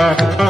మా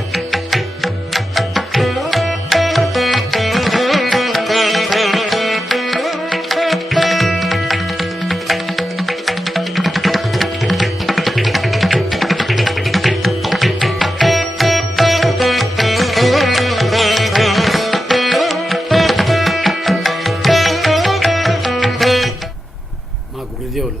గురుదేవులు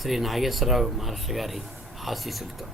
శ్రీ నాగేశ్వరరావు మహర్షి గారి ఆశీస్సులతో.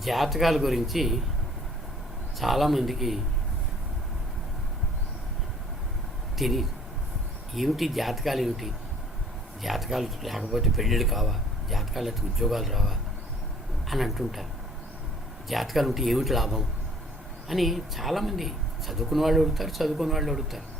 జాతకాల గురించి చాలామందికి తెలియదు ఏమిటి జాతకాలు ఏమిటి? జాతకాలు లేకపోతే పెళ్ళిళ్ళు కావా? జాతకాలు అయితే ఉద్యోగాలు రావా? అని అంటుంటారు. జాతకాలు ఉంటే ఏమిటి లాభం? అని చాలామంది చదువుకున్న వాళ్ళు అడుగుతారు చదువుకున్న వాళ్ళు అడుగుతారు.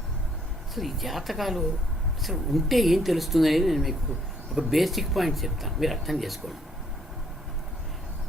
అసలు ఈ జాతకాలు అసలు ఉంటే ఏం తెలుస్తుంది అనేది నేను మీకు ఒక బేసిక్ పాయింట్ చెప్తాను. మీరు అర్థం చేసుకోండి.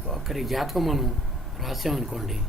ఒకరి జాతకం మనం రాసామనుకోండి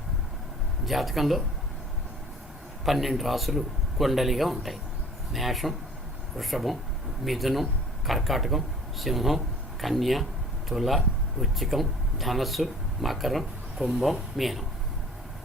జాతకంలో పన్నెండు రాసులు కొండలిగా ఉంటాయి. మేషం వృషభం మిథునం కర్కాటకం సింహం కన్య తుల వృచ్చికం ధనస్సు మకరం కుంభం మీనం.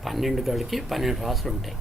పన్నెండు గడికి పన్నెండు రాసులు ఉంటాయి.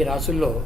ఈ రాసుల్లో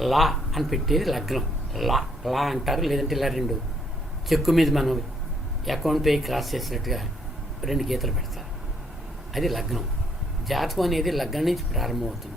లా అని పెట్టేది లగ్నం. లా లా అంటారు లేదంటే ఇలా రెండు. చెక్కు మీద మనం అకౌంట్ పే క్రాస్ చేసినట్టుగా రెండు గీతలు పెడతారు. అది లగ్నం. జాతకం అనేది లగ్నం నుంచి ప్రారంభమవుతుంది.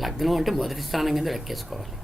లగ్నం అంటే మొదటి స్థానం కింద లెక్కేసుకోవాలి.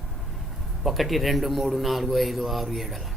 ఒకటి రెండు మూడు నాలుగు ఐదు ఆరు ఏడు అలా.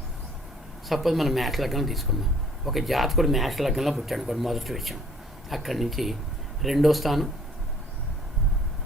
సపోజ్ మనం మేష లగ్నం తీసుకుందాం. ఒక జాతకుడు మేష లగ్నంలో పుట్టాడు కూడా మొదటి విషయం. అక్కడి నుంచి రెండో స్థానం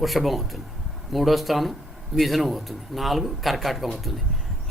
వృషభం అవుతుంది. మూడో స్థానం మిథునం అవుతుంది. నాలుగు కర్కాటకం అవుతుంది.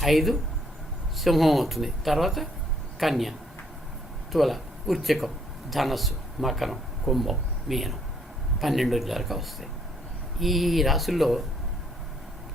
ఐదు సింహం అవుతుంది. తర్వాత కన్య తుల ఉచ్చకం ధనస్సు మకరం కుంభం మీనం పన్నెండు వరకు వస్తాయి. ఈ రాసుల్లో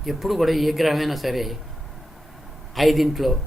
ఎప్పుడు కూడా ఏ గ్రహమైనా సరే ఐదింట్లో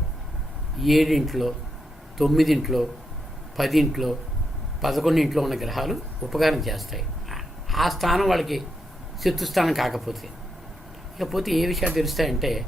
ఏడింట్లో తొమ్మిదింట్లో పదింట్లో పదకొండింట్లో ఉన్న గ్రహాలు ఉపకారం చేస్తాయి. ఆ స్థానం వాళ్ళకి శత్రుస్థానం కాకపోతే ఇకపోతే ఏ విషయాలు తెలుస్తాయంటే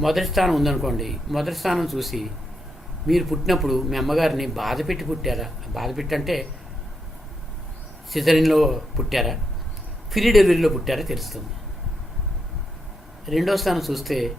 మొదటి స్థానం ఉందనుకోండి. మొదటి స్థానం చూసి మీరు పుట్టినప్పుడు మీ అమ్మగారిని బాధ పెట్టి పుట్టారా? బాధ పెట్టి అంటే సిజరిన్లో పుట్టారా? ఫ్రీ డెలివరీలో పుట్టారా తెలుస్తుంది. రెండో స్థానం చూస్తే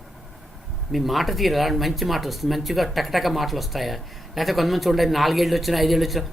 మీ మాట తీరా మంచి మాట వస్తుంది. మంచిగా టకటక మాటలు వస్తాయా? లేకపోతే కొంతమంది చూడండి నాలుగేళ్ళు వచ్చినా ఐదేళ్ళు వచ్చినా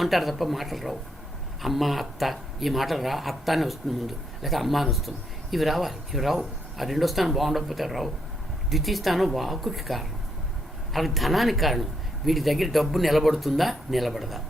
అంటారు తప్ప మాటలు రావు. అమ్మ అత్త ఈ మాటలు రా అత్త అని వస్తుంది ముందు. లేకపోతే అమ్మ అని వస్తుంది. ఇవి రావాలి ఇవి రావు. ఆ రెండో స్థానం బాగుండకపోతే రావు. ద్వితీయ స్థానం వాకుకి కారణం. అలాగే ధనానికి కారణం. వీటి దగ్గర డబ్బు నిలబడుతుందా? నిలబడదా.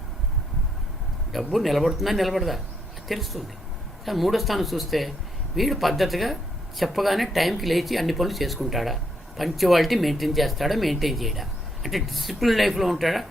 డబ్బు నిలబడుతుందా? నిలబడదా? అది తెలుస్తుంది. కానీ మూడో స్థానం చూస్తే వీడు పద్ధతిగా చెప్పగానే టైంకి లేచి అన్ని పనులు చేసుకుంటాడా? పంచువాలిటీ మెయింటైన్ చేస్తాడా? మెయింటైన్ చేయడా? అంటే డిసిప్లిన్ లైఫ్లో ఉంటాడా?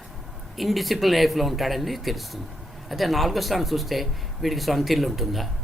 ఇన్డిసిప్లిన్ లైఫ్లో ఉంటాడని తెలుస్తుంది. అదే నాలుగో స్థానం చూస్తే వీడికి సొంత ఇల్లు ఉంటుందా?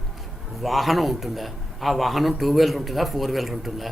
వాహనం ఉంటుందా? ఆ వాహనం టూ వీలర్ ఉంటుందా ఫోర్ వీలర్ ఉంటుందా?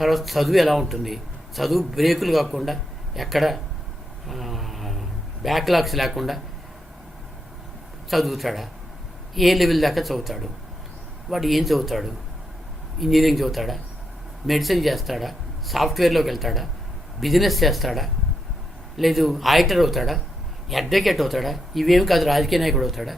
తర్వాత చదువు ఎలా ఉంటుంది? చదువు బ్రేకులు కాకుండా ఎక్కడ బ్యాక్లాగ్స్ లేకుండా చదువుతాడా? ఏ లెవెల్ దాకా చదువుతాడు? వాడు ఏం చదువుతాడు? ఇంజనీరింగ్ చదువుతాడా? మెడిసిన్ చేస్తాడా? సాఫ్ట్వేర్లోకి వెళ్తాడా? బిజినెస్ చేస్తాడా? లేదు ఆడిటర్ అవుతాడా? అడ్వకేట్ అవుతాడా? ఇవేమి కాదు రాజకీయ నాయకుడు అవుతాడా?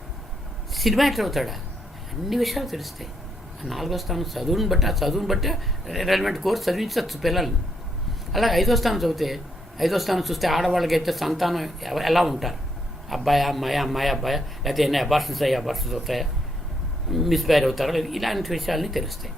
సినిమా యాక్టర్ అవుతాడా? అన్ని విషయాలు తెలుస్తాయి. నాలుగో స్థానం చదువుని బట్టి ఆ చదువుని బట్టి రెలవెంట్ కోర్స్ చదివించవచ్చు పిల్లల్ని. అలా ఐదో స్థానం చదివితే ఐదో స్థానం చూస్తే ఆడవాళ్ళకైతే సంతానం ఎలా ఉంటారు? అబ్బాయి అమ్మాయి అమ్మాయి అబ్బాయి? లేకపోతే ఎన్ని అబార్షన్స్ అయ్యి అబార్షన్స్ అవుతాయా మిస్పైర్ అవుతారా? ఇలాంటి విషయాలని తెలుస్తాయి.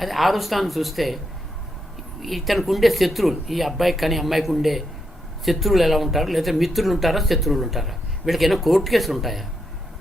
అది ఆరో స్థానం చూస్తే ఇతనికి ఉండే శత్రువులు ఈ అబ్బాయికి కానీ అమ్మాయికి ఉండే శత్రువులు ఎలా ఉంటారు? లేదా మిత్రులు ఉంటారా? శత్రువులు ఉంటారా? వీళ్ళకి ఏమైనా కోర్టు కేసులు ఉంటాయా?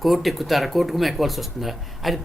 కోర్టు ఎక్కుతారా? కోర్టుకు ఎక్కవలసి వస్తుందా? అది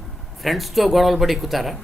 ఫ్రెండ్స్తో గొడవలు పడి ఎక్కుతారా?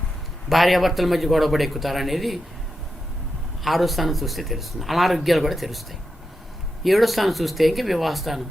భార్యాభర్తల మధ్య గొడవ పడి ఎక్కుతారా అనేది ఆరో స్థానం చూస్తే తెలుస్తుంది. అనారోగ్యాలు కూడా తెలుస్తాయి. ఏడో స్థానం చూస్తే ఇంకా వివాహ స్థానం.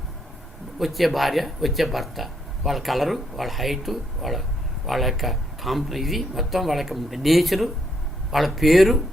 వచ్చే భార్య వచ్చే భర్త వాళ్ళ కలరు వాళ్ళ హైటు వాళ్ళ వాళ్ళ యొక్క కాంప్ ఇది మొత్తం వాళ్ళ యొక్క నేచరు వాళ్ళ పేరు.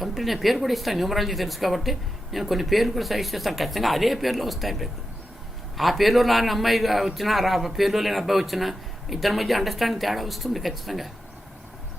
కంపెనీ నేను పేరు కూడా ఇస్తాను. న్యూమరాలజీ తెలుసు కాబట్టి నేను కొన్ని పేర్లు కూడా సజెస్ట్ చేస్తాను. ఖచ్చితంగా అదే పేర్లు వస్తాయి మీకు. ఆ పేరులో రాని అమ్మాయి వచ్చినా రా పేరులో లేని అబ్బాయి వచ్చినా ఇద్దరి మధ్య అండర్స్టాండింగ్ తేడా వస్తుంది ఖచ్చితంగా.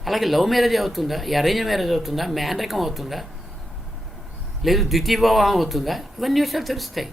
అలాగే లవ్ మ్యారేజ్ అవుతుందా? అరేంజ్ మ్యారేజ్ అవుతుందా? మేనరకం అవుతుందా? లేదు ద్వితీయ వివాహం అవుతుందా? ఇవన్నీ విషయాలు తెలుస్తాయి.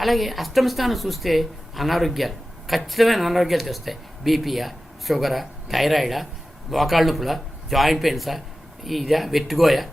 అలాగే అష్టమ స్థానం చూస్తే అనారోగ్యాలు ఖచ్చితమైన అనారోగ్యాలు తెస్తాయి బీపీయా షుగరా థైరాయిడా మోకాళ్ళ నొప్పుల జాయింట్ పెయిన్సా ఇదా వెట్టుగోయా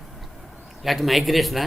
లేకపోతే మైగ్రేషనా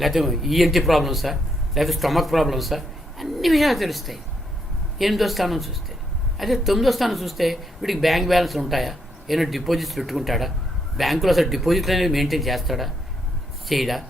లేకపోతే ఈఎన్టీ ప్రాబ్లమ్సా లేకపోతే స్టమక్ ప్రాబ్లమ్సా అన్ని విషయాలు తెలుస్తాయి. ఎనిమిదో స్థానం చూస్తే. అదే తొమ్మిదో స్థానం చూస్తే వీడికి బ్యాంక్ బ్యాలెన్స్ ఉంటాయా? ఏమైనా డిపాజిట్స్ పెట్టుకుంటాడా? బ్యాంకులో అసలు డిపాజిట్ అనేది మెయింటైన్ చేస్తాడా? చేయడా?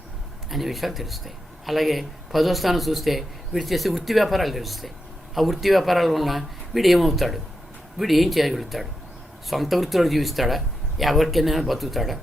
అనే విషయాలు తెలుస్తాయి. అలాగే పదో స్థానం చూస్తే వీడు చేసే వృత్తి వ్యాపారాలు తెలుస్తాయి. ఆ వృత్తి వ్యాపారాల వలన వీడు ఏమవుతాడు? వీడు ఏం చేయగలుగుతాడు? సొంత వృత్తిలో జీవిస్తాడా? ఎవరికైనా బతుకుతాడా?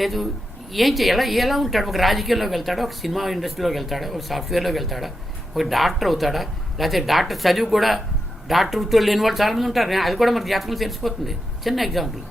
లేదు ఏం చేయాలా ఎలా ఎలా ఉంటాడు? ఒక రాజకీయాల్లోకి వెళ్తాడా? ఒక సినిమా ఇండస్ట్రీలోకి వెళ్తాడా? ఒక సాఫ్ట్వేర్లోకి వెళ్తాడా? ఒక డాక్టర్ అవుతాడా? లేకపోతే డాక్టర్ చదువు కూడా డాక్టర్ వృత్తులు లేని వాళ్ళు చాలామంది ఉంటారు. అది కూడా మన జాతకం తెలిసిపోతుంది. చిన్న ఎగ్జాంపుల్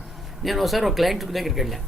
నేను ఒకసారి ఒక క్లయింట్ దగ్గరికి వెళ్ళాను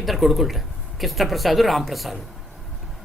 ఇద్దరు కొడుకుంటా కృష్ణప్రసాద్ రాంప్రసాద్.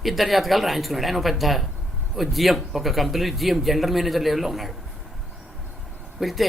ఇద్దరు జాతకాలు రాయించుకున్నాడు. ఆయన ఒక పెద్ద ఓ జిఎం ఒక కంపెనీ జిఎం జనరల్ మేనేజర్ లెవెల్లో ఉన్నాడు. వెళ్తే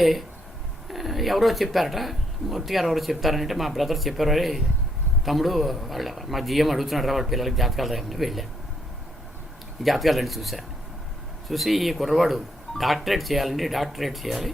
ఎవరో చెప్పారట? మూర్తి గారు ఎవరో చెప్తారంటే మా బ్రదర్ చెప్పారు. తమ్ముడు వాళ్ళ మా జిఎం అడుగుతున్నాడు వాళ్ళ పిల్లలకి జాతకాలు రాయమని వెళ్ళాను జాతకాలు రెండు చూశాను చూసి ఈ కుర్రవాడు డాక్టరేట్ చేయాలండి డాక్టరేట్ చేయాలి.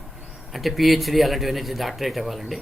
అంటే పిహెచ్డి అలాంటివన్నీ డాక్టరేట్ అవ్వాలండి.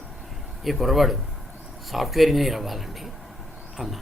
ఈ కుర్రవాడు సాఫ్ట్వేర్ ఇంజనీర్ అవ్వాలండి అన్నా.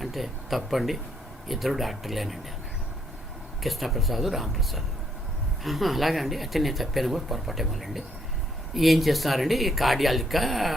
అంటే తప్పండి ఇద్దరు డాక్టర్లేనండి అన్నాడు. కృష్ణప్రసాద్ రాంప్రసాద్. ఆహా, అలాగా అండి. అయితే నేను తప్పానేమో పొరపాటేమోనండి ఏం చేస్తున్నారండి? కార్డియాలిక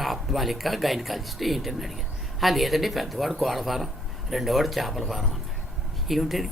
ఆత్మాలిక గైనకాలజిస్ట్ ఏంటని అడిగాను లేదండి పెద్దవాడు కోళ్ళ ఫారం రెండోవాడు చేపల ఫారం అన్నాడు. ఏమిటి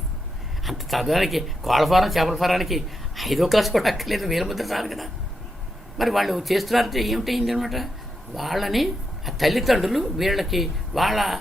అంత చదవడానికి కోళ్ళ ఫారం చేపల ఫారానికి ఐదో క్లాస్ కూడా అక్కర్లేదు వీరభద్ర సార్ కదా. మరి వాళ్ళు చేస్తున్నారంటే ఏమిటైంది అనమాట? వాళ్ళని ఆ తల్లిదండ్రులు వీళ్ళకి వాళ్ళ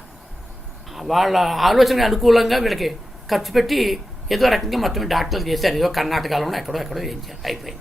వాళ్ళ ఆలోచన అనుకూలంగా వీళ్ళకి ఖర్చు పెట్టి ఏదో రకంగా మొత్తం డాక్టర్లు చేశారు. ఏదో కర్ణాటకలోనో ఎక్కడో ఎక్కడో చేయించారు అయిపోయింది.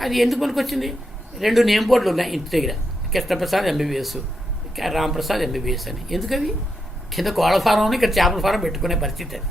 అది ఎందుకు పనికొచ్చింది? రెండు నేమ్ బోర్డులు ఉన్నాయి ఇంటి దగ్గర. కృష్ణప్రసాద్ ఎంబీబీఎస్ రాంప్రసాద్ ఎంబీబీఎస్ అని. ఎందుకవి? కింద కోళ్ళ ఫారం ఇక్కడ చేపల ఫారం పెట్టుకునే పరిస్థితి అది.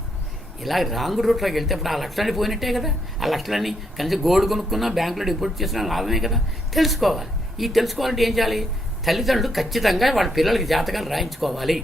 ఇలా రాంగ్ రూట్లోకి వెళ్తే ఇప్పుడు ఆ లక్షణాన్ని పోయినట్టే కదా. ఆ లక్షణాన్ని కనీసం గోల్డ్ కొనుక్కున్నా బ్యాంకులో డిపాజిట్ చేసినా లాభమే కదా. తెలుసుకోవాలి. ఈ తెలుసుకోవాలంటే ఏం చేయాలి? తల్లిదండ్రులు ఖచ్చితంగా వాళ్ళ పిల్లలకి జాతకాలు రాయించుకోవాలి.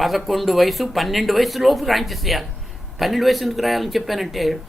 పదకొండు వయసు పన్నెండు వయసు లోపు రాయించేసేయాలి. పన్నెండు వయసు ఎందుకు రాయాలని చెప్పానంటే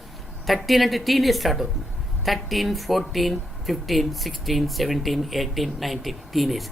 థర్టీన్ అంటే టీనే స్టార్ట్ అవుతుంది. Thirteen fourteen fifteen sixteen seventeen eighteen nineteen teenage.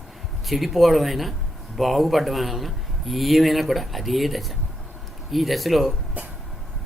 చెడిపోవడమైనా అయినా ఏమైనా కూడా అదే దశ. ఈ దశలో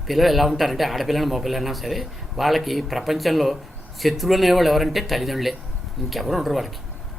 పిల్లలు ఎలా ఉంటారంటే ఆడపిల్లని మగపిల్లైనా సరే వాళ్ళకి ప్రపంచంలో శత్రువులు అనేవాళ్ళు ఎవరంటే తల్లిదండ్రులే. ఇంకెవరు ఉండరు వాళ్ళకి.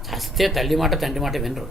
చస్తే తల్లి మాట తండ్రి మాట వినరు.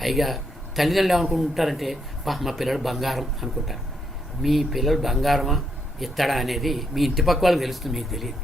పైగా తల్లిదండ్రులు ఏమనుకుంటారంటే బా మా పిల్లలు బంగారం అనుకుంటారు. మీ పిల్లలు బంగారమా ఇత్తడా అనేది మీ ఇంటి పక్క వాళ్ళకి తెలుస్తుంది మీకు తెలియదు.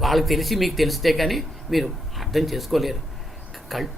వాళ్ళకి తెలిసి మీకు తెలిస్తే కానీ మీరు అర్థం చేసుకోలేరు. కళ్ళు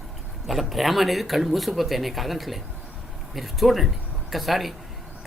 వాళ్ళ ప్రేమ అనేది కళ్ళు మూసిపోతాయి నేను కాదంటలేదు మీరు చూడండి ఒక్కసారి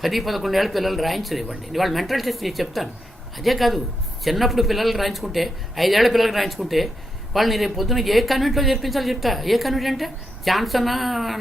పది పదకొండేళ్ళ పిల్లలు రాయించరు ఇవ్వండి. వాళ్ళ మెంటల్ టెస్ట్ నేను చెప్తాను. అదే కాదు చిన్నప్పుడు పిల్లలు రాయించుకుంటే ఐదేళ్ళ పిల్లలు రాయించుకుంటే వాళ్ళని రేపు పొద్దున ఏ కన్వెంట్లో చేర్పించాలో చెప్తా. ఏ కన్వెంట్ అంటే జాన్సన్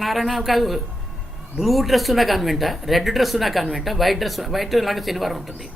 నారాయణ కాదు బ్లూ డ్రెస్ ఉన్న కాన్వెంట రెడ్ డ్రెస్ ఉన్న కాన్వెంట వైట్ డ్రెస్ వైట్ లాగా శనివారం ఉంటుంది.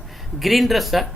గ్రీన్ డ్రెస్సా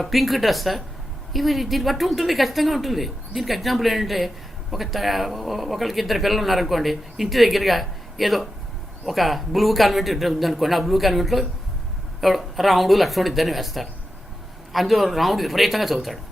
పింక్ డ్రెస్సా ఇవి దీన్ని బట్టి ఉంటుంది ఖచ్చితంగా ఉంటుంది. దీనికి ఎగ్జాంపుల్ ఏంటంటే ఒక త- ఒకరికి ఇద్దరు పిల్లలు ఉన్నారనుకోండి ఇంటి దగ్గరగా ఏదో ఒక బ్లూ కాన్వెంట్ ఉందనుకోండి. ఆ బ్లూ కాన్వెంట్లో రాముడు లక్ష్మణుడు ఇద్దరిని వేస్తారు. అందులో రాముడు విపరీతంగా చదువుతాడు.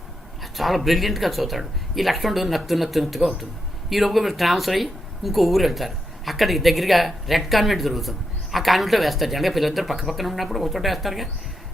చాలా బ్రిలియంట్గా చదువుతాడు. ఈ లక్ష్మణుడు నత్తు నత్తు నత్తుగా ఉంటుంది. ఈ లోపల వీళ్ళు ట్రాన్స్ఫర్ అయ్యి ఇంకో ఊరు వెళ్తారు. అక్కడికి దగ్గరగా రెడ్ కాన్వెంట్ జరుగుతుంది. ఆ కాన్వెంట్లో వేస్తారు. జనగా పిల్లలిద్దరు పక్క పక్కన ఉన్నప్పుడు ఒక చోట వేస్తారుగా.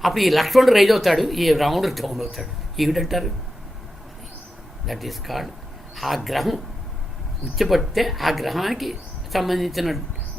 అప్పుడు ఈ లక్ష్మణుడు రైజ్ అవుతాడు. ఈ రాముడు డౌన్ అవుతాడు. ఏమిటంటారు? దట్ ఈస్ కాల్డ్ ఆ గ్రహం ఉచ్చపడితే ఆ గ్రహానికి సంబంధించిన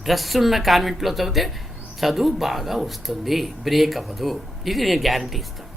డ్రెస్ ఉన్న కాన్వెంట్లో చదివితే చదువు బాగా వస్తుంది. బ్రేక్ అవ్వదు. ఇది నేను గ్యారంటీ ఇస్తాను.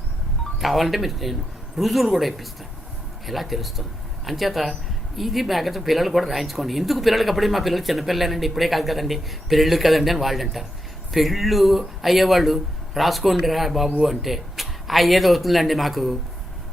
కావాలంటే మీరు నేను రుజువులు కూడా ఇప్పిస్తాను. ఎలా తెలుస్తుంది? అంచేత ఇది మేకతో పిల్లలు కూడా రాయించుకోండి. ఎందుకు పిల్లలకి అప్పుడే మా పిల్లలు చిన్నపిల్లలేనండి? ఇప్పుడే కాదు కదండి. పెళ్ళి కదండి అని వాళ్ళు అంటారు. పెళ్ళు అయ్యేవాళ్ళు రాసుకోండి రా బాబు అంటే ఆ ఏదో అవుతుందండి మాకు.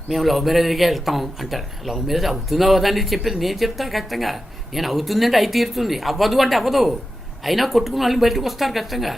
మేము లవ్ మ్యారేజ్కే వెళ్తాం అంటారు. లవ్ మ్యారేజ్ అవుతుందా అవదా అనేది చెప్పేది నేను చెప్తాను ఖచ్చితంగా. నేను అవుతుందంటే అవి అయి తీరుతుంది. అవ్వదు అంటే అవ్వదు. అయినా కొట్టుకుని వాళ్ళు బయటకు వస్తారు ఖచ్చితంగా.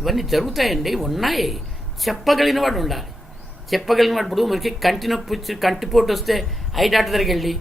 ఇవన్నీ జరుగుతాయండి ఉన్నాయి. చెప్పగలిగిన వాడు ఉండాలి. చెప్పగలిగినప్పుడు ఇప్పుడు మనకి కంటి నొప్పి కంటిపోటు వస్తే ఐ డాక్టర్ దగ్గరికి వెళ్ళి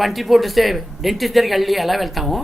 పంటిపోటు వస్తే డెంటిస్ట్ దగ్గరికి వెళ్ళి అలా వెళ్తామో.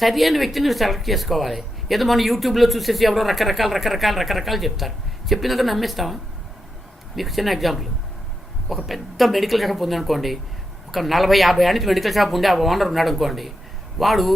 సరి అయిన వ్యక్తిని సెలెక్ట్ చేసుకోవాలి. ఏదో మనం యూట్యూబ్లో చూసేసి ఎవరో రకరకాల రకరకాల రకరకాలు చెప్తారు. చెప్పినాక నమ్మేస్తామా మీకు చిన్న ఎగ్జాంపుల్ ఒక పెద్ద మెడికల్ షాప్ ఉందనుకోండి ఒక నలభై యాభై అనేది మెడికల్ షాప్ ఉండే ఆ ఓనర్ ఉన్నాడు అనుకోండి వాడు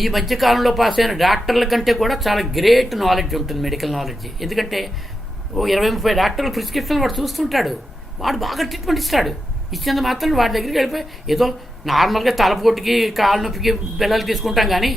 ఈ మధ్యకాలంలో పాస్ అయిన డాక్టర్ల కంటే కూడా చాలా గ్రేట్ నాలెడ్జ్ ఉంటుంది మెడికల్ నాలెడ్జ్. ఎందుకంటే ఓ ఇరవై ముప్పై డాక్టర్లు ప్రిస్క్రిప్షన్ వాడు చూస్తుంటాడు. వాడు బాగా ట్రీట్మెంట్ ఇస్తాడు. ఇచ్చినంత మాత్రం వాడి దగ్గరికి వెళ్ళిపోయి ఏదో నార్మల్గా తలపోటుకి కాళ్ళ నొప్పికి బిల్లలు తీసుకుంటాం కానీ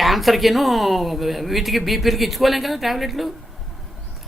క్యాన్సర్కిను వీటికి బీపీలకి ఇచ్చుకోలేం కదా టాబ్లెట్లు.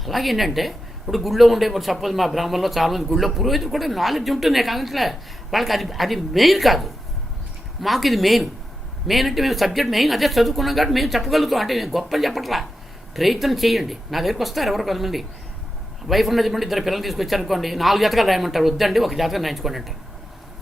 అలాగేంటంటే ఇప్పుడు గుళ్ళో ఉండే ఇప్పుడు సపోజ్ మా బ్రాహ్మణలో చాలామంది గుళ్ళో పురోహితులు కూడా నాలెడ్జ్ ఉంటుంది కాదంటే వాళ్ళకి అది అది మెయిన్ కాదు. మాకు ఇది మెయిన్. మెయిన్ అంటే మేము సబ్జెక్ట్ మెయిన్ అదే చదువుకున్నాం కాబట్టి మేము చెప్పగలుగుతాం. అంటే నేను గొప్ప చెప్పట్లా. ప్రయత్నం చేయండి. నా దగ్గరికి వస్తారు ఎవరు కొంతమంది. వైఫ్ ఉన్నది ఇవ్వండి ఇద్దరు పిల్లలు తీసుకొచ్చారు అనుకోండి నాలుగు జాతకాలు రాయమంటారు. వద్దండి ఒక జాతకం రాయించుకోండి అంటారు.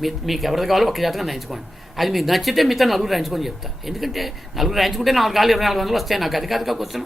మీ మీకు ఎవరిది కావాలో ఒక జాతకం రాయించుకోండి. అది మీకు నచ్చితే మిగతా నలుగురు రాయించుకొని చెప్తా. ఎందుకంటే నలుగురు రాయించుకుంటే నాలుగు కాలు ఇరవై నాలుగు వందలు వస్తాయి. నాకు అది కాదు క్వశ్చన్.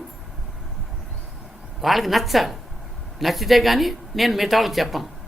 వాళ్ళకి నచ్చాలి. నచ్చితే కానీ నేను మిగతా వాళ్ళకి చెప్పాను.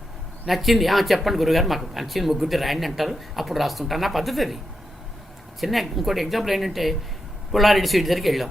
నచ్చింది. "ఆ, చెప్పండి గురుగారు మాకు నచ్చింది ముగ్గురిని రాయండి అంటారు. అప్పుడు రాస్తుంటాను నా పద్ధతి అది. చిన్న ఇంకోటి ఎగ్జాంపుల్ ఏంటంటే పుల్లారెడ్డి స్వీట్ దగ్గరికి వెళ్ళాం.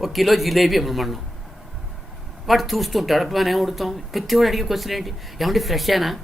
ఒక కిలో జిలేబీ ఇవ్వమన్నాం వాడు చూస్తుంటాడు అప్పుడు మనం ఏమడుతాం ప్రతివాడు అడిగే క్వశ్చన్ ఏంటి? ఏమంటే ఫ్రెష్ అయినా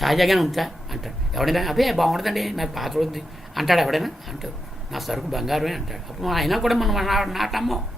తాజాగానే ఉంటా అంటాడు. ఎవడైనా? అదే బాగుంటుందండి నాకు పాత ఉంది. అంటాడు ఎవడైనా? అంటాడు. నా సరుకు బంగారమే అంటాడు. అప్పుడు అయినా కూడా మనం నాటమ్మో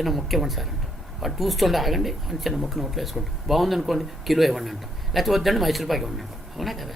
చిన్న ముఖ్యమని సార్ అంటాడు. వాడు చూస్తుండే ఆగండి అని చిన్న ముక్క నోట్లో వేసుకుంటాం బాగుంది అనుకోండి కిలో ఇవ్వండి అంటాం. లేకపోతే వద్దండి మైసూరుపాకి ఇవ్వండి అంటాం. అవునా కదా?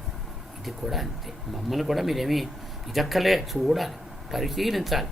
ఇది కూడా అంతే. మమ్మల్ని కూడా మీరేమీ ఇదక్కలే చూడాలి. పరిశీలించాలి.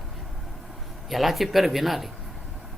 ఎలా చెప్పారో వినాలి.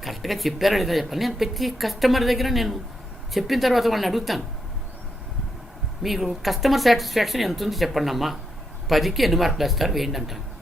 కరెక్ట్గా చెప్పారో లేదా చెప్పాలి. నేను ప్రతి కస్టమర్ దగ్గర నేను చెప్పిన తర్వాత వాళ్ళని అడుగుతాను. మీరు కస్టమర్ సాటిస్ఫాక్షన్ ఎంత ఉంది చెప్పండి అమ్మా. పదికి ఎన్ని మార్కులు వేస్తారు వేయండి అంటాను.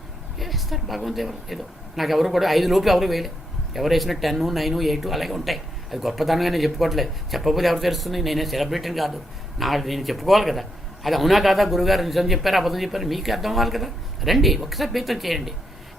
వేస్తారు. భగవంతు ఎవరు? ఏదో. నాకు ఎవరు కూడా ఐదు లోపు ఎవరు వేయలే. ఎవరు వేసిన టెన్ నైన్ ఎయిట్ అలాగే ఉంటాయి. అది గొప్పతనంగా నేను చెప్పుకోవట్లేదు. చెప్పకపోతే ఎవరు తెలుస్తుంది? నేనే సెలబ్రిటీని కాదు. నా నేను చెప్పుకోవాలి కదా. అది అవునా కాదా? గురుగారు నిజం చెప్పారు అబద్ధం చెప్పారు మీకు అర్థం అవ్వాలి కదా. రండి ఒకసారి ప్రయత్నం చేయండి.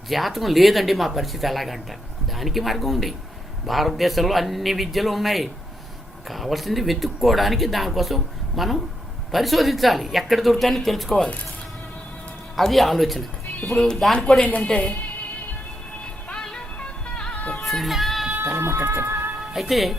జాతకం లేదండి మా పరిస్థితి అలాగంటారు దానికి మార్గం ఉంది. భారతదేశంలో అన్ని విద్యలు ఉన్నాయి. కావాల్సింది వెతుక్కోవడానికి దానికోసం మనం పరిశోధించాలి. ఎక్కడ దొరుకుతాయని తెలుసుకోవాలి. అది ఆలోచన. ఇప్పుడు దానికి కూడా ఏంటంటే తల మాట్లాడతాడు. అయితే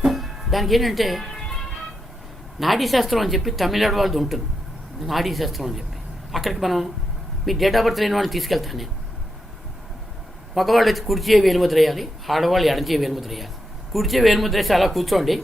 దానికి ఏంటంటే నాడీ శాస్త్రం అని చెప్పి తమిళనాడు వాళ్ళది ఉంటుంది. నాడీ శాస్త్రం అని చెప్పి. అక్కడికి మనం మీ డేట్ ఆఫ్ బర్త్ లేని వాళ్ళని తీసుకెళ్తాను నేను. మగవాళ్ళు అయితే కుర్చీ వేలుముద్ర వేయాలి ఆడవాళ్ళు ఎడంచే వేలుముద్ర వేయాలి. కుడిచే వేలుముద్ర వేసి అలా కూర్చోండి.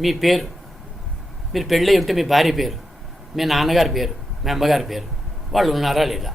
మీ పేరు మీరు పెళ్ళై ఉంటే మీ భార్య పేరు మీ నాన్నగారి పేరు మీ అమ్మగారి పేరు వాళ్ళు ఉన్నారా లేదా?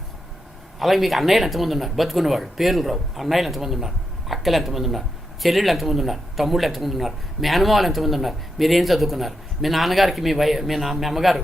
అలాగే మీకు అన్నయ్యలు ఎంతమంది ఉన్నారు? బతుకున్న వాళ్ళు పేర్లు రావు. అన్నయ్యలు ఎంతమంది ఉన్నారు? అక్కలు ఎంతమంది ఉన్నారు? చెల్లెళ్ళు ఎంతమంది ఉన్నారు? తమ్ముళ్ళు ఎంతమంది ఉన్నారు? మేనమావాళ్ళు ఎంతమంది ఉన్నారు? మీరేం చదువుకున్నారు? మీ నాన్నగారికి మీ వయ మీ నా మీ అమ్మగారు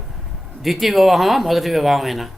ద్వితీయ వివాహమా మొదటి వివాహమైనా?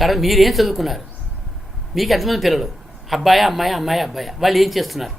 తర్వాత మీరేం చదువుకున్నారు? మీకు ఎంతమంది పిల్లలు? అబ్బాయి అమ్మాయి అమ్మాయి అబ్బాయి. వాళ్ళు ఏం చేస్తున్నారు?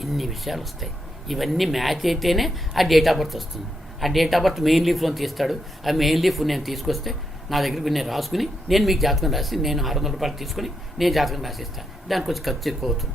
ఇన్ని విషయాలు వస్తాయి. ఇవన్నీ మ్యాచ్ అయితేనే ఆ డేట్ ఆఫ్ బర్త్ వస్తుంది. ఆ డేట్ ఆఫ్ బర్త్ మెయిన్ లీఫ్లో తీస్తాడు. ఆ మెయిన్ లీఫ్ నేను తీసుకొస్తే నా దగ్గరికి నేను రాసుకుని నేను మీకు జాతకం రాసి నేను ఆరు వందల రూపాయలు తీసుకుని నేను జాతకం రాసిస్తాను దానికి కొంచెం ఖర్చు ఎక్కువ అవుతుంది.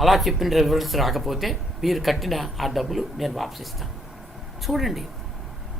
అలా చెప్పిన రివర్స్ రాకపోతే మీరు కట్టిన ఆ డబ్బులు నేను వాపసిస్తాను చూడండి.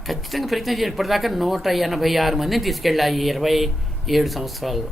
ఖచ్చితంగా ప్రయత్నం చేయండి. ఇప్పటిదాకా నూట ఎనభై ఆరు మందిని తీసుకెళ్ళా ఈ ఇరవై ఏడు సంవత్సరాల్లో.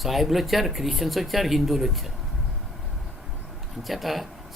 సాయిబులు వచ్చారు క్రిస్టియన్స్ వచ్చారు హిందువులు వచ్చారు. అంచేత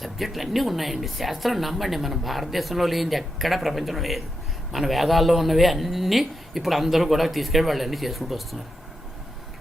సబ్జెక్టులు అన్నీ ఉన్నాయండి. శాస్త్రం నమ్మండి మన భారతదేశంలో లేనిది ఎక్కడ ప్రపంచంలో లేదు. మన వేదాల్లో ఉన్నవే అన్నీ ఇప్పుడు అందరూ కూడా తీసుకెళ్ళి వాళ్ళు అన్నీ చేసుకుంటూ వస్తున్నారు.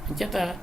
అంచేత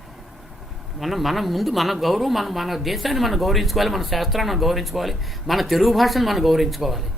మనం మనం ముందు మన గౌరవం మన మన దేశాన్ని మనం గౌరవించుకోవాలి మన శాస్త్రాన్ని మనం గౌరవించుకోవాలి మన తెలుగు భాషను మనం గౌరవించుకోవాలి.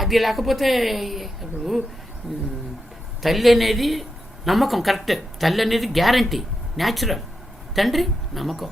అది లేకపోతే ఇప్పుడు తల్లి అనేది నమ్మకం కరెక్ట్. తల్లి అనేది గ్యారంటీ న్యాచురల్. తండ్రి నమ్మకం.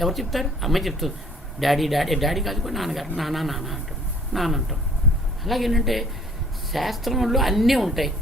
ఎవరు చెప్తారు? అమ్మాయి చెప్తుంది. డాడీ డాడీ డాడీ కాదు కూడా నాన్నగారు నానా నాన్న అంటాం నాన్న అంటాం. అలాగేంటంటే శాస్త్రంలో అన్నీ ఉంటాయి.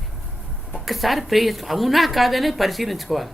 ఒక్కసారి ప్రే అవునా కాదనే పరిశీలించుకోవాలి.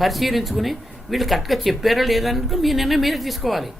పరిశీలించుకుని వీళ్ళు కరెక్ట్గా చెప్పారా లేదనుకో మీ నిర్ణయం మీరే తీసుకోవాలి.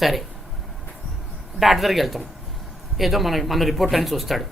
సరే. డాక్టర్ దగ్గరికి వెళ్తాం. ఏదో మన మన రిపోర్ట్ అని చూస్తాడు.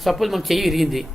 సపోజ్ మన చెయ్యి విరిగింది.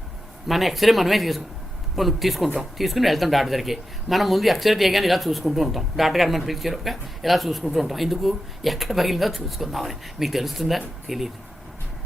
మన ఎక్స్రే మనమే తీసుకుంటాం కొన్ని తీసుకుంటాం. తీసుకుని వెళ్తాం డాక్టర్ దగ్గరికి. మనం ముందు ఎక్స్రే తీయగానే ఇలా చూసుకుంటూ ఉంటాం. డాక్టర్ గారు మనం పిలిచేటప్పుడు ఇలా చూసుకుంటూ ఉంటాం. ఎందుకు? ఎక్కడ పగిలిందో చూసుకుందామని. మీకు తెలుస్తుందా? తెలియదు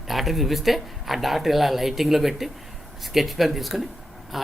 డాక్టర్కి చూపిస్తే ఆ డాక్టర్ ఇలా లైటింగ్లో పెట్టి స్కెచ్ పెన్ తీసుకుని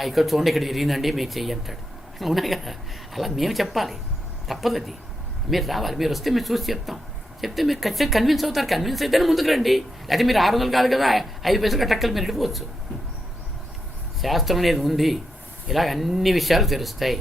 ఇక్కడ చూడండి ఇక్కడ తిరిగిందండి మీరు చెయ్యి అంటాడు. అవునా కదా? అలా మేము చెప్పాలి. తప్పదు అది. మీరు రావాలి. మీరు వస్తే మేము చూసి చెప్తాం. చెప్తే మీరు ఖచ్చితంగా కన్విన్స్ అవుతారు. కన్విన్స్ అయితేనే ముందుకు రండి. అయితే మీరు ఆరు వందలు కాదు కదా ఐదు పైసలు కట్టక్కలు మీరు వెళ్ళిపోవచ్చు. శాస్త్రం అనేది ఉంది. ఇలా అన్ని విషయాలు తెలుస్తాయి.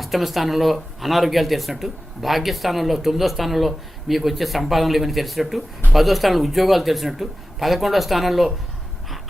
అష్టమ స్థానంలో అనారోగ్యాలు తెలిసినట్టు భాగ్యస్థానంలో తొమ్మిదో స్థానంలో మీకు వచ్చే సంపాదనలు ఇవన్నీ తెలిసినట్టు పదో స్థానంలో ఉద్యోగాలు తెలిసినట్టు పదకొండో స్థానంలో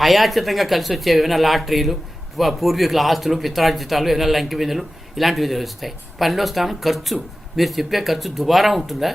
అయాచితంగా కలిసి వచ్చే ఏమైనా లాటరీలు పూర్వీకుల ఆస్తులు పిత్రార్జితాలు ఏమైనా లంకి విందులు ఇలాంటివి తెలుస్తాయి. పన్నెండో స్థానం ఖర్చు. మీరు చెప్పే ఖర్చు దుబారా ఉంటుందా?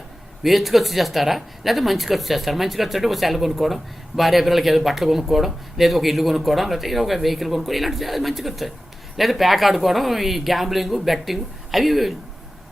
వేస్ట్ ఖర్చు చేస్తారా? లేదా మంచి ఖర్చు చేస్తారా? మంచి ఖర్చు అంటే ఒక సెల కొనుక్కోవడం భార్య పిల్లలకి ఏదో బట్టలు కొనుక్కోవడం లేదా ఒక ఇల్లు కొనుక్కోవడం లేకపోతే ఒక వెహికల్ కొనుక్కోవడం ఇలాంటి మంచి ఖర్చు. లేదా ప్యాక్ ఆడుకోవడం ఈ గ్యాంబ్లింగ్ బెట్టింగ్ అవి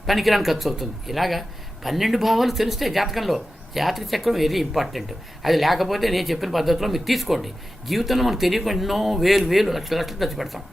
పనికిరాని ఖర్చు అవుతుంది. ఇలాగా పన్నెండు భావాలు తెలిస్తే జాతకంలో. జాతక చక్రం వెరీ ఇంపార్టెంట్. అది లేకపోతే నేను చెప్పిన పద్ధతిలో మీరు తీసుకోండి. జీవితంలో మనకు తెలియకుండా ఎన్నో వేలు వేలు లక్షల లక్షలు ఖర్చు పెడతాం.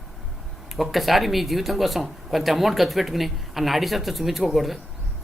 ఒక్కసారి మీ జీవితం కోసం కొంత అమౌంట్ ఖర్చు పెట్టుకుని ఆ నాడీసత్తా చూపించుకోకూడదు.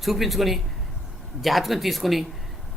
చూపించుకుని జాతకం తీసుకుని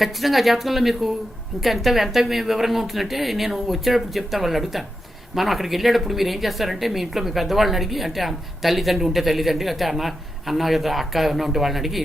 ఖచ్చితంగా ఆ జాతకంలో మీకు ఇంకా ఎంత ఎంత వివరంగా ఉంటుందంటే నేను వచ్చేటప్పుడు చెప్తాను వాళ్ళు అడుగుతాను. మనం అక్కడికి వెళ్ళేటప్పుడు మీరు ఏం చేస్తారంటే మీ ఇంట్లో మీ పెద్దవాళ్ళని అడిగి అంటే తల్లిదండ్రి ఉంటే తల్లిదండ్రి లేకపోతే అన్న అన్న అక్క అన్న ఉంటే వాళ్ళని అడిగి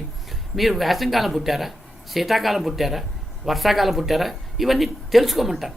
మీరు వేసంకాలం పుట్టారా శీతాకాలం పుట్టారా వర్షాకాలం పుట్టారా ఇవన్నీ తెలుసుకోమంటాను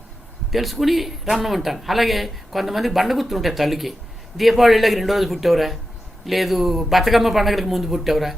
తెలుసుకుని రమ్మమంటాను అలాగే కొంతమంది బండ గుర్తులు ఉంటాయి తల్లికి. వెళ్ళాక రెండు రోజులు పుట్టేవరా? లేదు బతుకమ్మ పండగలకు ముందు పుట్టేవరా?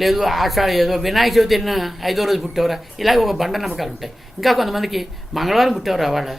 లేదు ఆషాఢ ఏదో వినాయక చవితి అయిన ఐదో రోజు పుట్టేవరా? ఇలాగ ఒక బండ నమ్మకాలు ఉంటాయి. ఇంకా కొంతమందికి మంగళవారం పుట్టేవరా వాళ్ళ?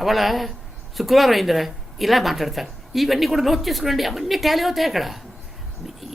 వాళ్ళ శుక్రవారం అయిందిరా. ఇలా మాట్లాడతారు. ఇవన్నీ కూడా నోట్ చేసుకోండి అవన్నీ టాలీ అవుతాయి అక్కడ.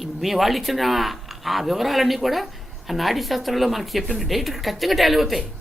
మీ వాళ్ళు ఇచ్చిన ఆ వివరాలన్నీ కూడా ఆ నాడీ శాస్త్రంలో మనకి చెప్పిన డేట్ ఖచ్చితంగా టాలీ అవుతాయి.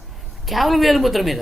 కేవలం వేలుముద్ర మీద.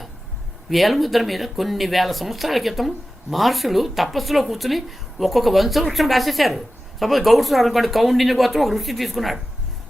వేలుముద్ర మీద కొన్ని వేల సంవత్సరాల క్రితం మహర్షులు తపస్సులో కూర్చుని ఒక్కొక్క వంశవృక్షం రాసేశారు. సపోజ్ గౌడ్స్ అనుకోండి కౌండిన్య గోత్రం ఒక ఋషి తీసుకున్నాడు.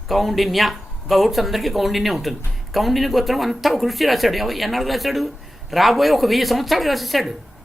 కౌండిన్య. గౌడ్స్ అందరికీ కౌండిన్య ఉంటుంది. కౌండిన్య గోత్రం అంతా ఒక ఋషి రాశాడు. ఎవ- ఎన్నాళ్ళు రాశాడు? రాబోయే ఒక వెయ్యి సంవత్సరాలు రాసేసాడు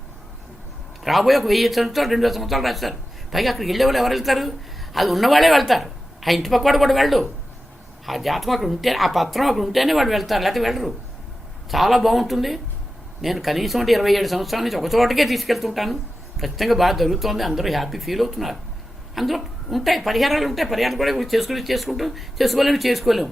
రాబోయే ఒక వెయ్యి సంవత్సరాలు రెండు వేల సంవత్సరాలు రాస్తారు. పైగా అక్కడికి వెళ్ళే వాళ్ళు ఎవరు వెళ్తారు? అది ఉన్నవాళ్ళే వెళ్తారు. ఆ ఇంటి పక్కవాడు కూడా వెళ్ళడు ఆ జాతకం అక్కడ ఉంటే ఆ పత్రం అక్కడ ఉంటేనే వాడు వెళ్తారు లేకపోతే వెళ్ళరు. చాలా బాగుంటుంది. నేను కనీసం అంటే ఇరవై ఏడు సంవత్సరాల నుంచి ఒక చోటకే తీసుకెళ్తుంటాను. ఖచ్చితంగా బాగా జరుగుతోంది. అందరూ హ్యాపీ ఫీల్ అవుతున్నారు. అందులో ఉంటాయి పరిహారాలు ఉంటాయి. పరిహారాలు కూడా చేసుకుని చేసుకుంటాం చేసుకోలేము చేసుకోలేము.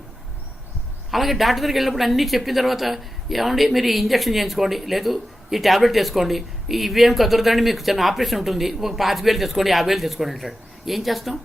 అలాగే డాక్టర్ దగ్గరికి వెళ్ళినప్పుడు అన్నీ చెప్పిన తర్వాత ఏమండి మీరు ఇంజక్షన్ చేయించుకోండి. లేదు ఈ ట్యాబ్లెట్ తీసుకోండి ఇవేం కుదరదండి మీకు చిన్న ఆపరేషన్ ఉంటుంది. ఒక పాతిక వేలు తెచ్చుకోండి యాభై వేలు తెచ్చుకోండి అంటాడు. ఏం చేస్తాం?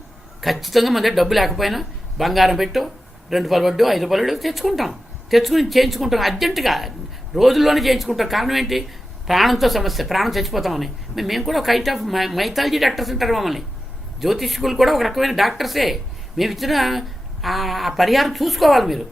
ఖచ్చితంగా మన దగ్గర డబ్బు లేకపోయినా బంగారం పెట్టు రెండు రూపాయలు వడ్డో ఐదు రూపాయలు తెచ్చుకుంటాం. తెచ్చుకుని చేయించుకుంటాం. అర్జెంటుగా రోజుల్లోనే చేయించుకుంటాం. కారణం ఏంటి? ప్రాణంతో సమస్య ప్రాణం చచ్చిపోతామని. మేము కూడా ఒక కైట్ ఆఫ్ మైథాలజీ డాక్టర్స్ అంటారు మమ్మల్ని. జ్యోతిష్కులు కూడా ఒక రకమైన డాక్టర్సే. మేము ఇచ్చిన ఆ- ఆ పరిహారం చూసుకోవాలి మీరు.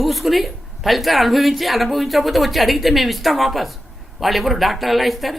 చూసుకుని ఫలితాలు అనుభవించి అనుభవించకపోతే వచ్చి అడిగితే మేము ఇస్తాం వాపస్. వాళ్ళు ఎవరు డాక్టర్ ఎలా ఇస్తారు?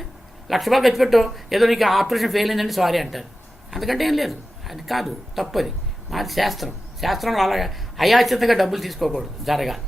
లక్ష రూపాయలు ఖర్చు పెట్టు. ఏదో నీకు ఆపరేషన్ ఫెయిల్ అయిందండి సారీ అంటారు. అందుకంటే ఏం లేదు. అది కాదు. తప్పది. మాది శాస్త్రం. శాస్త్రంలో అలాగా అయాచితంగా డబ్బులు తీసుకోకూడదు. జరగాలి.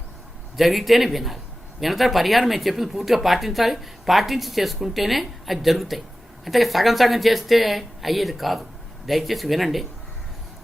జరిగితేనే వినాలి. వినతర పరిహారం మేము చెప్పింది పూర్తిగా పాటించాలి. పాటించి చేసుకుంటేనే అది జరుగుతాయి. అంటే సగం సగం చేస్తే అయ్యేది కాదు. దయచేసి వినండి.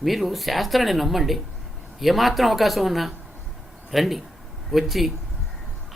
మీరు శాస్త్రాన్ని నమ్మండి. ఏమాత్రం అవకాశం ఉన్నా రండి. వచ్చి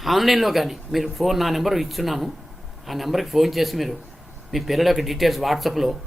ఆన్లైన్లో కానీ మీరు ఫోన్ నా నెంబర్ ఇచ్చున్నాను ఆ నెంబర్కి ఫోన్ చేసి మీరు మీ పిల్లల యొక్క డీటెయిల్స్ వాట్సాప్లో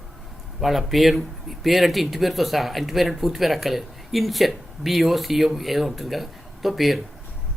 వాళ్ళ పేరు పేరు అంటే ఇంటి పేరుతో సహా ఇంటి పేరు అంటే పూర్తి పేరు అక్కర్లేదు. ఇన్షియల్ బిఓ సిఓ ఏదో ఉంటుంది కదా తో పేరు.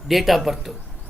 Date of birth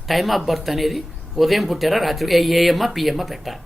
time of birth అనేది ఉదయం పుట్టారా రాత్రి ఏ ఏఎమ్మా పిఎమ్మా పెట్టాలి.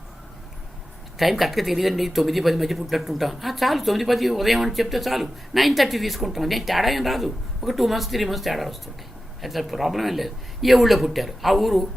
టైం కరెక్ట్గా తెలియదండి తొమ్మిది పది మధ్య పుట్టినట్టుంటాం. ఉంటాం చాలు తొమ్మిది పది ఉదయం అని చెప్తే చాలు. నైన్ థర్టీ తీసుకుంటాం. నేను తేడా ఏం రాదు. ఒక టూ మంత్స్ త్రీ మంత్స్ తేడా వస్తుంటాయి. అయితే ప్రాబ్లం ఏం లేదు. ఏ ఊళ్ళో పుట్టారు? ఆ ఊరు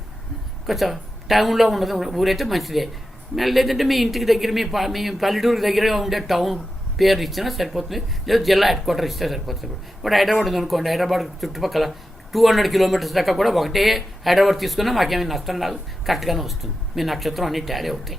కొంచెం టౌన్లో ఉన్నది ఊరైతే మంచిదే. మళ్ళీ లేదంటే మీ ఇంటికి దగ్గర మీ ప- మీ పల్లెటూరు దగ్గర ఉండే టౌన్ పేరు ఇచ్చినా సరిపోతుంది. లేదా జిల్లా హెడ్ క్వార్టర్ ఇస్తే సరిపోతుంది ఇప్పుడు. హైదరాబాద్ ఉంది అనుకోండి హైదరాబాద్ చుట్టుపక్కల టూ హండ్రెడ్ కిలోమీటర్స్ దాకా కూడా ఒకటే హైదరాబాద్ తీసుకున్నా మాకేమీ నష్టం రాదు. కరెక్ట్గానే వస్తుంది. మీ నక్షత్రం అన్ని టాలీ అవుతాయి.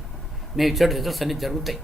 మేము ఇచ్చే రిజల్ట్స్ అన్నీ జరుగుతాయి.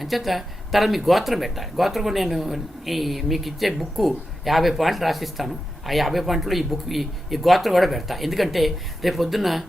అంచేత తర్వాత మీ గోత్రం పెట్టాలి. గోత్రం కూడా నేను ఈ మీకు ఇచ్చే బుక్కు యాభై పాయింట్లు రాసిస్తాను. ఆ యాభై పాయింట్లు ఈ బుక్ ఈ ఈ గోత్రం కూడా పెడతా. ఎందుకంటే రేపు పొద్దున్న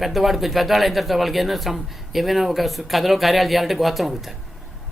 పెద్దవాడు కొంచెం పెద్దవాళ్ళు అయిన తర్వాత వాళ్ళకి ఏమైనా సమ్ ఏమైనా ఒక కథలో కార్యాలు చేయాలంటే గోత్రం అవుతారు.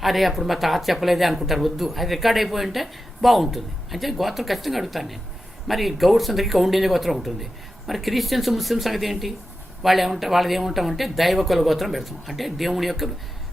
అరే అప్పుడు మా తాత చెప్పలేదే అనుకుంటారు. వద్దు. అది రికార్డ్ అయిపోయి ఉంటే బాగుంటుంది. అంటే గోత్రం ఖచ్చితంగా అడుగుతాను నేను. మరి గౌడ్స్ అందరికీ కౌండిన్య గోత్రం ఉంటుంది. మరి క్రిస్టియన్స్ ముస్లిం సంగతి ఏంటి? వాళ్ళు ఏమంటారు వాళ్ళది ఏమంటామంటే దైవ కుల గోత్రం పెడతాం. అంటే దేవుని యొక్క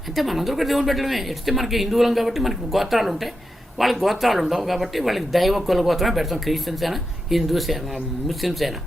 అంటే మనందరూ కూడా దేవుని పెట్టడమే. ఎడితే మనకి హిందువులం కాబట్టి మనకి గోత్రాలు ఉంటాయి. వాళ్ళకి గోత్రాలు ఉండవు కాబట్టి వాళ్ళకి దైవ కుల గోత్రమే పెడతాం. క్రిస్టియన్స్ అయినా హిందూస్ అయినా ముస్లిమ్స్ అయినా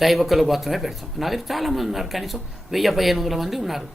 దైవ కుల గోత్రమే పెడతాం. నా దగ్గర చాలామంది ఉన్నారు. కనీసం వెయ్యి పదిహేను వందల మంది ఉన్నారు.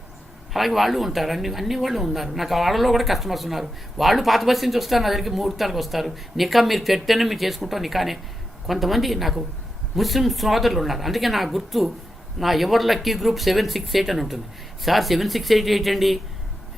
అలాగే వాళ్ళు ఉంటారు. అన్ని అన్ని వాళ్ళు ఉన్నారు. నాకు వాళ్ళలో కూడా కస్టమర్స్ ఉన్నారు. వాళ్ళు పాత బస్సు నుంచి వస్తారు. నా దగ్గరికి ముహూర్తాలకు వస్తారు. నికా మీరు పెట్టని మీరు చేసుకుంటాం. నికానే కొంతమంది నాకు ముస్లిం సోదరులు ఉన్నారు. అందుకే నా గుర్తు నా ever lucky group seven six eight అని ఉంటుంది. Sir seven six eight eight అండి.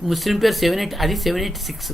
ముస్లిం పేరు సెవెన్ ఎయిట్ అది సెవెన్ ఎయిట్ సిక్స్.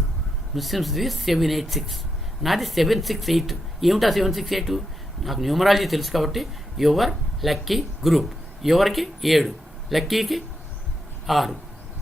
ముస్లిమ్స్ది సెవెన్ ఎయిట్ సిక్స్ నాది సెవెన్ సిక్స్ ఎయిట్ ఏమిటా సెవెన్ సిక్స్ ఎయిట్ నాకు న్యూమరాలజీ తెలుసు కాబట్టి యువర్ లక్కీ గ్రూప్ యువర్కి ఏడు. లక్కీకి ఆరు.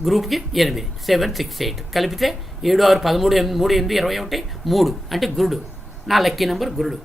గ్రూప్కి ఎనిమిది. సెవెన్ సిక్స్ ఎయిట్ కలిపితే ఏడు ఆరు పదమూడు ఎనిమిది మూడు ఎనిమిది ఇరవై ఒకటి మూడు. అంటే గురుడు. నా లక్కీ నెంబర్ గురుడు.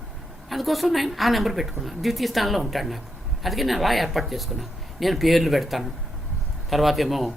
అందుకోసం నేను ఆ నెంబర్ పెట్టుకున్నాను ద్వితీయ స్థానంలో ఉంటాడు నాకు. అందుకే నేను అలా ఏర్పాటు చేసుకున్నాను నేను పేర్లు పెడతాను. తర్వాత ఏమో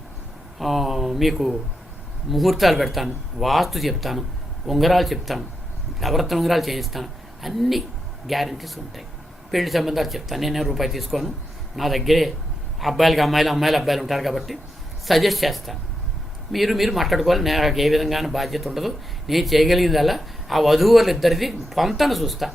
మీకు ముహూర్తాలు పెడతాను వాస్తు చెప్తాను ఉంగరాలు చెప్తాను నవరత్న ఉంగరాలు చేయిస్తాను. అన్ని గ్యారంటీస్ ఉంటాయి. పెళ్ళి సంబంధాలు చెప్తాను. నేనే రూపాయి తీసుకోను. నా దగ్గరే అబ్బాయిలకి అమ్మాయిలు అమ్మాయిలు అబ్బాయిలు ఉంటారు కాబట్టి సజెస్ట్ చేస్తాను. మీరు మీరు మాట్లాడుకోవాలి. నాకు ఏ విధంగానూ బాధ్యత ఉండదు. నేను చేయగలిగిందల్లా ఆ వధువు వాళ్ళిద్దరిది పొంతన చూస్తా.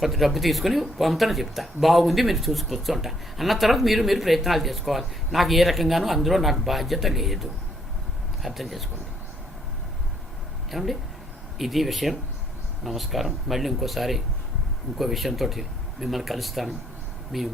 కొంత డబ్బు తీసుకుని పొంతన చెప్తా. బాగుంది మీరు చూసుకోవచ్చు అంట అన్న తర్వాత మీరు మీరు ప్రయత్నాలు చేసుకోవాలి. నాకు ఏ రకంగానూ అందులో నాకు బాధ్యత లేదు. అర్థం చేసుకోండి. ఏమండి? ఇది విషయం. నమస్కారం. మళ్ళీ ఇంకోసారి ఇంకో విషయంతో మిమ్మల్ని కలుస్తాను. మీ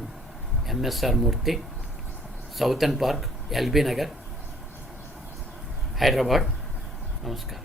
MSR Murthy southern park LB Nagar Hyderabad. నమస్కారం.